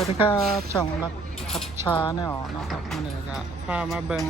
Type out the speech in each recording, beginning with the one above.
สวัสดีครับช่องรักพัชชาแนวนะครับวันนี้ก็พามาเบิง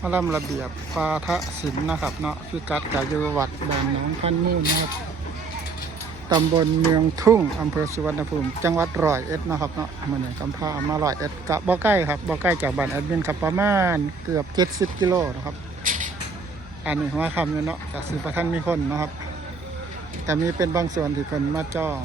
มาลำระเบียบปาทะศิลป์นะครับ เนาะพิกัดกายุวัดบ้านหนองพันมูลนะครับตำบลเมืองทุ่งอำเภอสุวรรณภูมิจังหวัดร้อยเอ็ดนะครับเนาะมันนี้กำพามาร้อยเอ็ดกะบ่ใกล้ครับบ่ใกล้จากบ้านแอดมินครับประมาณเกือบ70กิโลนะครับ อันนี้หัวคำเนาะจากสิประท่านมีคนนะครับ แต่มีเป็นบางส่วนที่คนมาจ้อง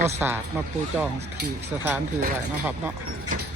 เอาศาสตร์มาปูจองที่สถานที่ไว้นะครับเนาะ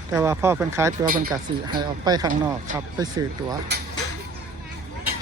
แต่ว่าพ่อเป็นขายตัวเป็นกัสีให้ออกไปข้างนอกครับ ไปสื่อตัว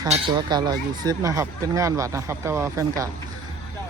ค่าตัวการลอยยี่สิบนะครับ เป็นงานวัดนะครับ แต่ว่าเป็นกะ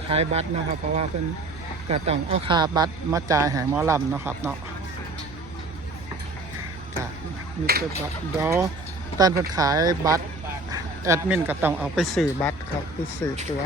ขายบัตรนะครับ เพราะว่าเป็นกะต้องเอาค่าบัตรมาจ่ายแห่งหมอลำนะครับเนาะกะมีตัวบัตรเดี๋ยวตอนเป็นขายบัตรแอดมินก็ต้องเอาไปสื่อบัตรครับไปสื่อตัว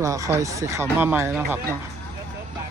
เราคอยสิเขามาใหม่นะครับเนาะ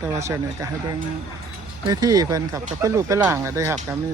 แต่ว่าเชิญเนี่ยก็ให้เบิ่งเวทีเพิ่นครับก็เป็นรูปเป็นร่างเลยเด้อครับก็มี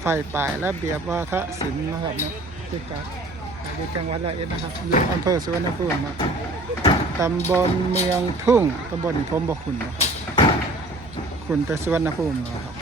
ไฟป่ายและเบียบว่าทศิลป์นะครับเนาะที่กัดอยู่จังหวัดร้อยเอ็ดนะครับอยู่อำเภอสุวรรณภูมินะตำบลเมืองทุ่งตำบลพรมบกขุนนะครับขุนแต่สุวรรณภูมินะครับ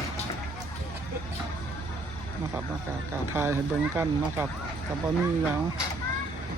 นะครับมากากาวทายให้เบิ่งกันนะครับกับบ่มีหยัง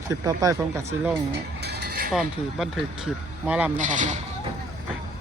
คลิปต่อไปผมกับสิลงตอนที่บันทึกคลิปมอลำนะครับเนาะ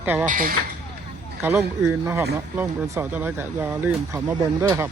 แต่ว่าผมการลงอื่นนะครับนะลงอื่นสอนจะไรกะยาลืมเขามาเบิ่งด้วยครับ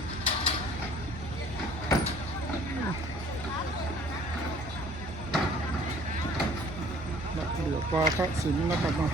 เบียบวาทศิลป์นะครับเนา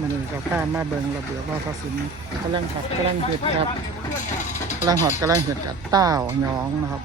มันนี่กับข้ามาเบิ่งระเบียบวาทศิลป์กำลังขับกำลังเห็ดครับกำลังหอดกำลังเห็ดกับเต้าหยองนะครับ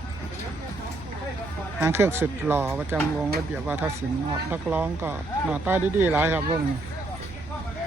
หางเครื่องสุดหล่อประจำวงระเบียบวาทศิลป์ครับนักร้องก็หน้าตาดีๆหลายครับวงนี้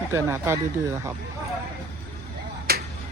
แต่หน้าตาดีๆนะครับ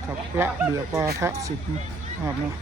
กับระเบียบวาทะศิลป์ครับเนาะ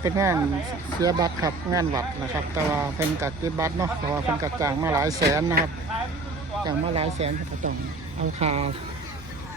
เป็นงานเสียบัตรครับงานวัดนะครับ แต่ว่าเป็นกัดติดบัตรเนาะเพราะว่าเป็นกัดจ้างมาหลายแสนนะครับจ้างมาหลายแสนก็ต้องเอาคา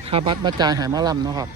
คาบัตรมาจ่ายหายมาลำเนาะครับ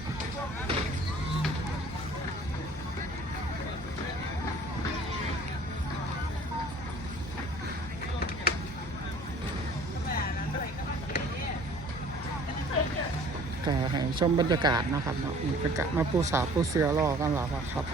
ก็ให้ชมบรรยากาศนะครับเนาะนี่เป็นกะมาปูสาปูเสือรอกันหรอครับครับ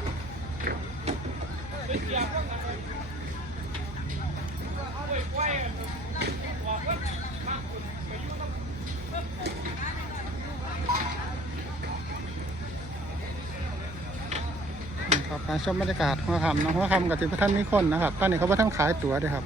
การชมบรรยากาศหัวคำเนาะหัวคำกับที่พระท่านมีคนนะครับตอนนี้เขาพระท่านขายตั๋วด้วยครับ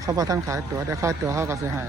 เขาพระท่านขายตั๋วได้ค่าตั๋วเขาก็เสียหาย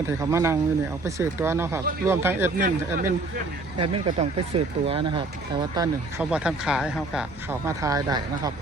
คนที่เขามานั่งอยู่นี่เอาไปสืบตัวเนาะครับรวมทั้งแอดมินแอดมินแอดมินก็ต้องไปสืบตัวนะครับ แต่ว่าตอนหนึ่งเขาว่าทางขายเขากะเขามาทายได้นะครับ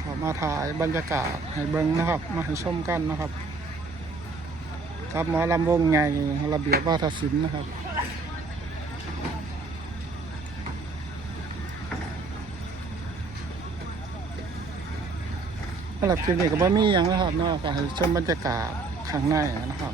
เขามาถ่ายบรรยากาศให้เบิ้งนะครับ มาให้ชมกันนะครับ ครับหมอลำวงไงระเบียบวาทศิลป์นะครับสำหรับคลิปนี้ก็บ่มีอย่างนะครับเนาก็ให้ชมบรรยากาศ ข้างในนะครับ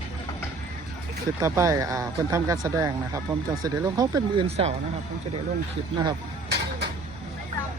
คลิปต่อไปอ่าเป็นทำการแสดงนะครับ ผมจะเสด็จลงเขาเป็นมืออื่นเสาร์นะครับ ผมจะได้ลงคลิปนะครับ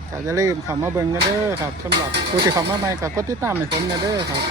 ก็จะลืมเข้ามาเบิ่งกันเด้อครับสำหรับผู้ที่ข้ามาใหม่ก็กดติดตามให้ผมกันเด้อครับ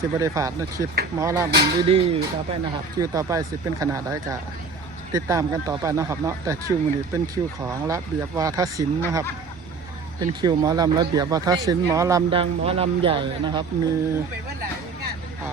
สิบริพาดในคลิปหมอลำดีๆต่อไปนะครับคิวต่อไปสิเป็นขนาดใดก็ติดตามกันต่อไปนะครับเนาะแต่คิวมันนี้เป็นคิวของระเบียบวาทศิลป์นะครับ เป็นคิวหมอลำระเบียบวาทศิลป์หมอลำดังหมอลำใหญ่นะครับ มีอ่า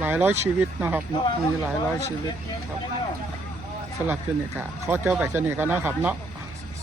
หลายร้อยชีวิตนะครับเนาะมีหลายร้อยชีวิตครับสลับคลินิกอะขอเจอไปคลินิกกันนะครับเนาะ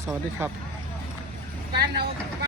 สวัสดีครับ